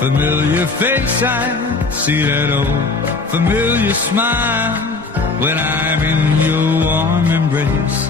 familiar face. I see that old familiar smile when I'm in your warm embrace.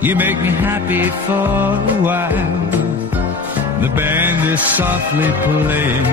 You make me happy for a while. The band is softly playing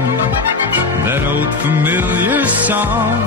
that old familiar song.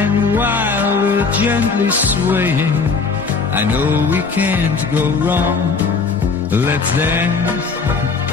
And while we're gently swaying, I know we can't go wrong. Let's dance.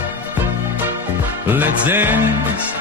Let's dance.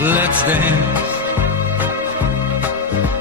Let's dance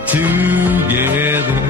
together.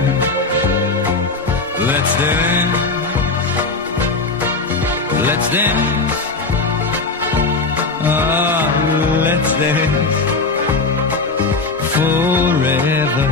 Let's dance. Let's dance. Ah, let's dance forever.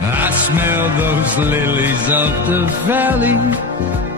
I smell those lilies of the valley.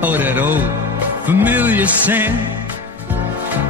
Oh, that old familiar scent.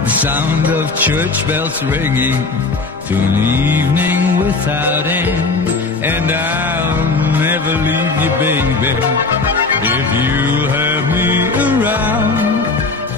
The sound of church bells ringing to an evening without end. And I'll never leave you, baby, if you'll have me around.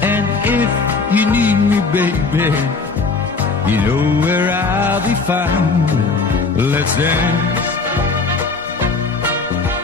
And if you need me, baby, you know where I'll be found. Let's dance.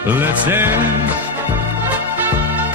Let's dance.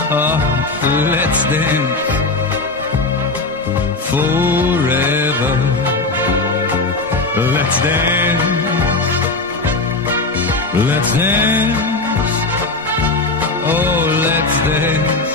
Oh, let's dance forever. Let's dance. Let's dance. Oh, let's dance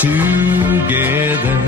together.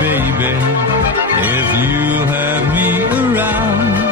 Baby, if you'll have me around.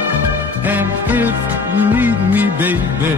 And if you need me, baby,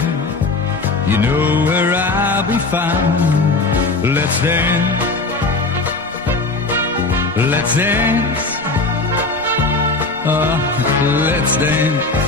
you know where I'll be found. Let's dance. Let's dance. Oh, let's dance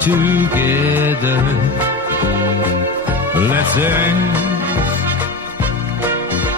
together. Let's dance.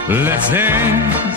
Let's dance.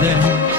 Dance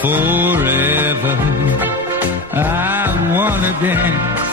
forever. I wanna dance.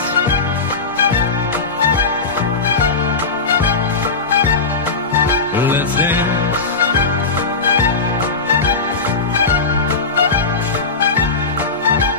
Let's dance.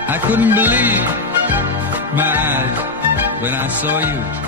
I couldn't believe my eyes when I saw you.